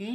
বলব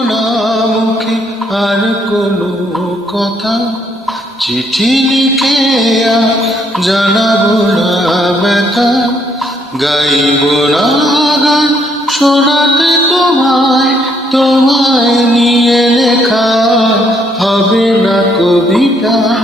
না মুখে আর কোনো কথা। চিঠি লিখে জানাব না ব্যথা। গাইবো না গান কবিতা,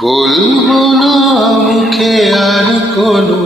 বলব না মুখে আর কোনো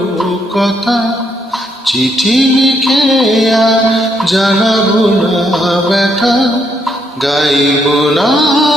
কথা। চিঠি লিখে আর জানাব না ব্যথা। গাইবো না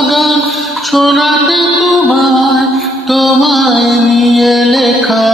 গান, শোনাতে তোমায় তোমায় নিয়ে লেখা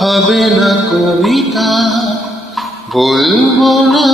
হবে না কবিতা। বলব না।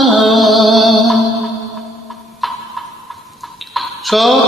দেখা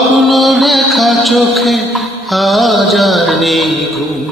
চোখে হাজার নেই ঘুম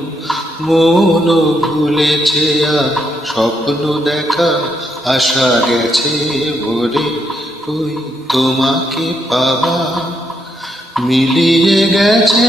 মন ভুলেছে আর স্বপ্ন দেখা আশা গেছে ভরে, ওই তোমাকে পাবা মিলিয়ে গেছে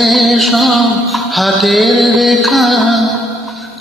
সব হাতের রেখা,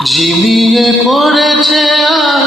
ঝিমিয়ে পড়েছে আর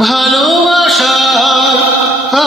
ভালোবাসা।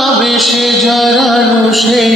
আবেশে জড়ানো সেই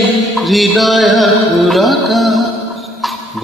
হৃদয় পুরাকা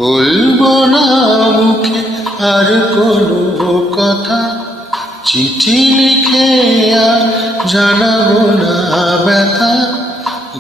বলব না মুখে, আর কোনো কথা। চিঠি লিখে আর জানাব না ব্যথা।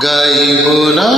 গাইবো না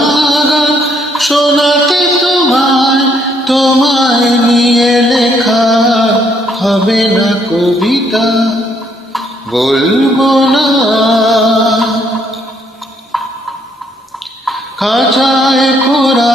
শোনাতে তোমায় তোমায় নিয়ে লেখা হবে না কবিতা। বলব না। খাঁচায় প্রাণ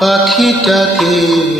পাখিটাকে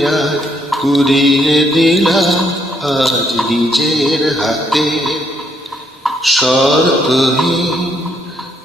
আজ কুড়িয়ে দিলাম আজ নিজের হাতে। শর্তহীন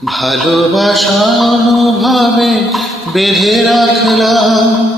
ভালোবাসা অনুভাবে বেঁধে রাখলাম।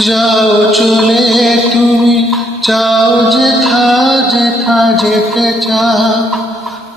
যাও চলে তুমি, চাও যেথা যেথা যেতে চাও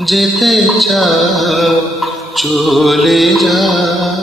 যেতে চাও, চলে যাও।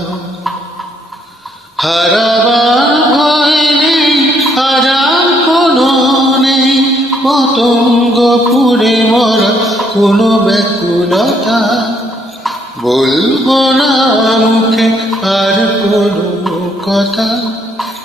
পতঙ্গ পুড়ে মরা কোনো ব্যাকুলতা। বলব না মুখে আর কোনো কথা।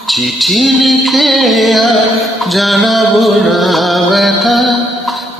চিঠি লিখে আর জানাব না ব্যথা।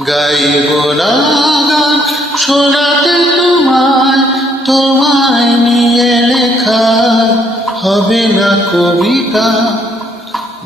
গাইব না গান শোনাতে তোমায় তোমায় নিয়ে লেখা হবে না কবিতা।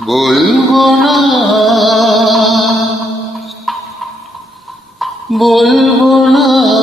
বলব না বলব না।